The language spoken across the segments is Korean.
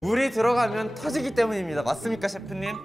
물이 들어가면 터지기 때문입니다. 맞습니까, 셰프님?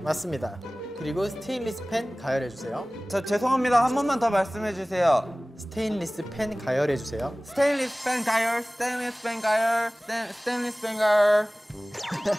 맞습니다. 그리고 스테인리스 팬 가열해 주세요. 저 죄송합니다. 한 번만 더 말씀해 주세요. 스테인리스 팬 가열해 주세요. 스테인리스 팬 가열, 스테인리스 팬 가열, 스테, 스테인리스 팬 가열.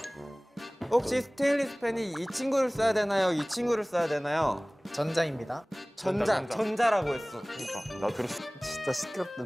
혹시 스테인리스 팬이 이 친구를 써야 되나요? 이 친구를 써야 되나요? 전자입니다. 전자, 전자. 전자 라고 했어. 그러니까 나 들었어. 진짜 시끄럽다.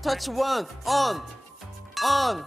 Touch one, on, on,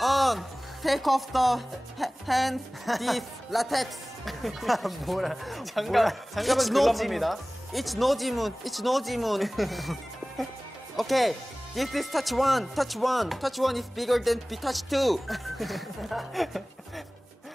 on. Take off the ha- hand, this latex. 뭐라? 장갑 장갑은 It's no 글러브입니다. It's no 지문, it's no 지문. okay, this is touch one, touch one, touch one is bigger than be touch two.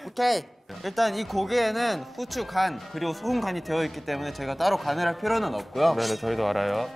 오케이. 일단 이 고기에는 후추 간 그리고 소금 간이 되어 있기 때문에 저희가 따로 간을 할 필요는 없고요. 네 네 저희도 알아요.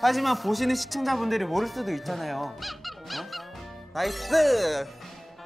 하지만 보시는 시청자분들이 모를 수도 있잖아요. 어? nice.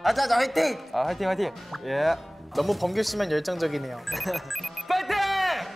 아자자 화이팅. 아 화이팅 화이팅. 예. 너무 범규 씨만 열정적이네요. 파이팅!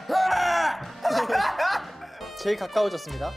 제일 가까워졌습니다.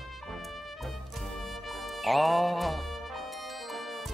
아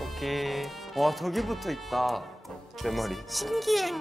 오케이 와 저기부터 있다. 내 머리. 신기해.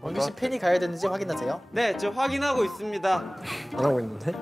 범규 씨 팬이 가열됐는지 확인하세요. 네, 저 확인하고 있습니다. 안 하고 있는데?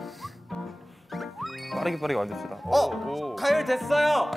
빠르게 빠르게 만듭시다. 어, 오, 오. 가열 됐어요.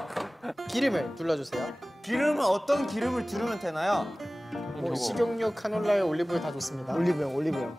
기름을 둘러주세요. 기름은 어떤 기름을 두르면 되나요? 뭐. 식용유, 카놀라유, 올리브유 다 좋습니다. 올리브영, 올리브영.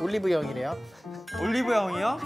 올리브영이래요. 올리브영이요?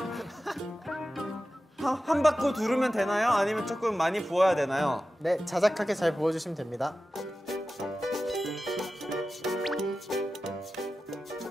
한, 한 바퀴 두르면 되나요? 아니면 조금 많이 부어야 되나요? 네, 자작하게 잘 부어주시면 됩니다.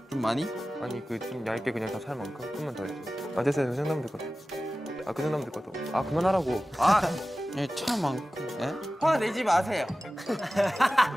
좀 많이? 아니 그 좀 얇게 그냥 다살 만큼 좀만 더 해줘. 아 됐어요 그 정도면 될 것 같아. 아그 정도면 될것 같아. 아 그만하라고. 아, 예, 차 많고. 예? 화 내지 마세요.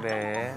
네.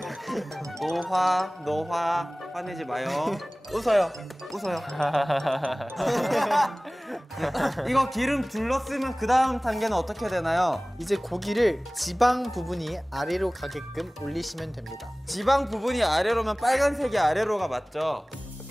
노화, 노화, 화내지 마요. 웃어요, 웃어요. 이거 기름 둘렀으면 그 다음 단계는 어떻게 되나요? 이제 고기를 지방 부분이 아래로 가게끔 올리시면 됩니다. 지방 부분이 아래로면 빨간색이 아래로가 맞죠?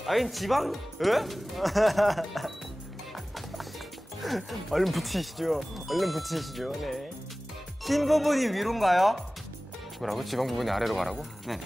아니 지방? 에? 얼른 붙이시죠. 얼른 붙이시죠. 네. 흰 부분이 위로인가요? 뭐라고? 지방 부분이 아래로 가라고? 네.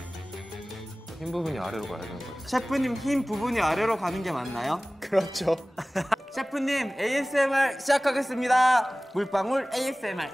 흰 부분이 아래로 가야 되는 거야. 셰프님 흰 부분이 아래로 가는 게 맞나요? 그렇죠. 셰프님 ASMR 시작하겠습니다. 물방울 ASMR.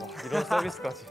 와 이런 서비스까지.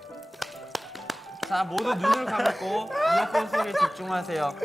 자 모두 눈을 감고 이어폰 소리에 집중하세요.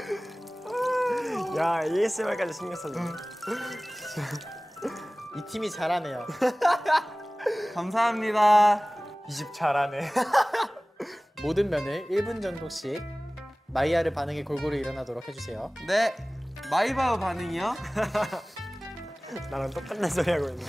야 ASMR까지 신경 써줘. 이 팀이 잘하네요. 감사합니다. 이 집 잘하네. 모든 면을 1분 정도씩 마이야르 반응이 골고루 일어나도록 해주세요. 네. 마이바흐 반응이요? 나랑 똑같은 소리 하고 있네.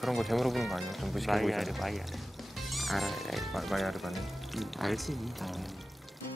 그런 거 되물어 보는 거 아니야? 좀 무식해 보이잖아. 마이야르. 알아, 마- 마이야르 반응. 알지.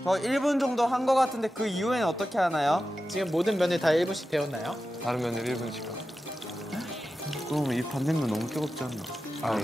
저 1분 정도 한거 같은데 그 이후에는 어떻게 하나요? 지금 모든 면을 다 1분씩 데웠나요? 다른 면을 1분씩 가. 그럼 이 반대면 너무 뜨겁지 않나? 아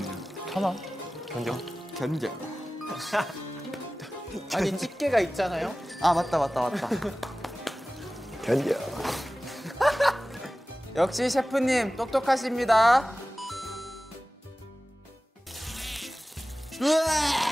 타나? 견뎌. 견제. 아니 집게가 있잖아요. 아 맞다 맞다 맞다. 견뎌. 역시 셰프님 똑똑하십니다. 우와!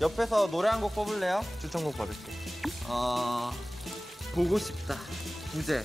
옆에서 노래 한 곡 뽑을래요? 추천곡 받을게. 어 보고 싶다. 부제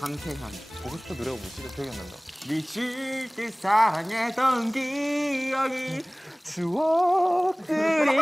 강태현. 보고 싶은 노래가 뭐지? 나 기억이 안 난다. 미칠 듯 사랑했던 기억이 추억들이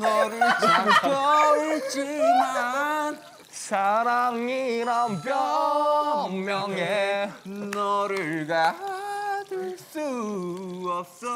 너를 찾고 있지만 사랑이란 변명에 너를 가둘 수 없어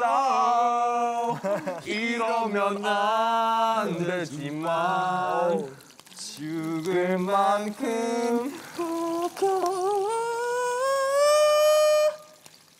이러면 안 되지만 죽을 만큼 보고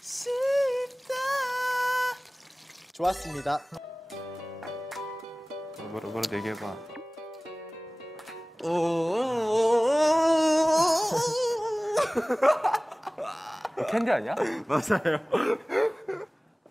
싶다 좋았습니다. 뭐라 뭐라 얘기해봐. 캔디 아니야?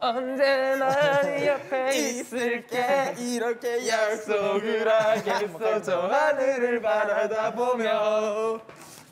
언제나 네 옆에 있을게 이렇게 약속을 하겠어 저 하늘을 바라다 보며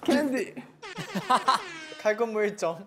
캔디 칼군무 일정.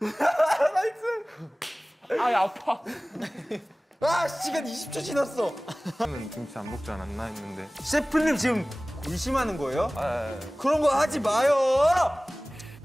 nice 아 아파. 아 시간 20초 지났어. 저는 김치 안 먹지 않았나 했는데. 셰프님 지금 의심하는 거예요? 아, 아, 아. 그런 거 하지 마요.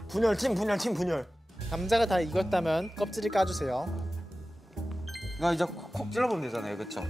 분열 팀 분열 팀 분열. 감자가 다 익었다면 껍질을 까주세요. 나 이제 콕, 콕 찔러보면 되잖아요, 그렇죠?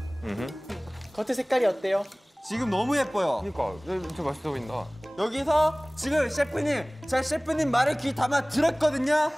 겉의 색깔이 어때요? 지금 너무 예뻐요. 그러니까 진짜 맛있어 보인다. 여기서 지금 셰프님, 제가 셰프님 말을 귀 담아 들었거든요.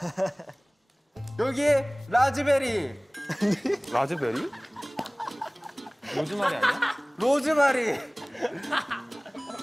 여기 라즈베리, 라즈베리? 로즈마리 아니야? 로즈마리,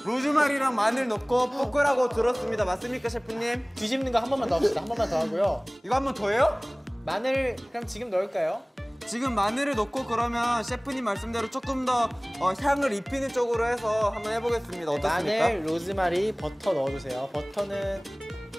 로즈마리랑 마늘 넣고 볶으라고 들었습니다. 맞습니까, 셰프님? 뒤집는 거 한 번만 더 합시다. 한 번만 더 하고요. 이거 한 번 더 해요? 마늘 그럼 지금 넣을까요? 지금 마늘을 넣고 그러면 셰프님 말씀대로 조금 더 어, 향을 입히는 쪽으로 해서 한번 해보겠습니다. 어떻습니까? 마늘, 로즈마리, 버터 넣어주세요. 버터는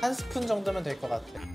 한 스푼 정도면 될 것 같아요.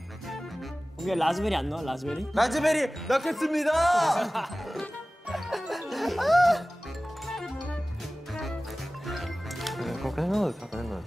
우리가 라즈베리 안 넣어? 라즈베리? 라즈베리 넣겠습니다. 돼. 그냥 해놔도 돼.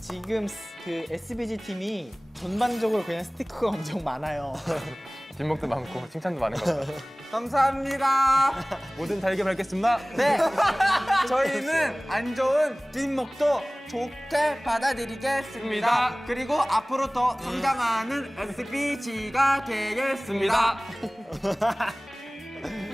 지금 스- 그 SBG 팀이 전반적으로 그냥 스티커가 엄청 많아요. 뒷목도 많고 칭찬도 많은 것 같아. 감사합니다. 모든 달게 밟겠습니다. 네. 저희는 안 좋은 뒷목도 좋게 받아들이겠습니다. 그리고 앞으로 더 성장하는 SBG가 되겠습니다.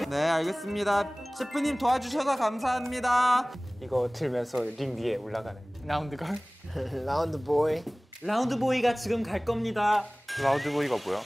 네, 알겠습니다. 셰프님 도와주셔서 감사합니다. 이거 들면서 링 위에 올라가네. round girl. round boy. round boy가 지금 갈 겁니다. round boy가 뭐야?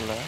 몰라요?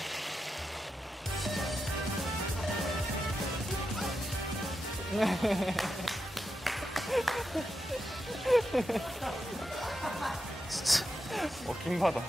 어, 킹받아.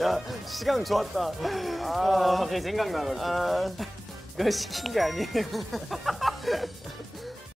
야 시간 좋았다. 아 갑자기 생각나가지고. 그거 시킨 게 아니에요.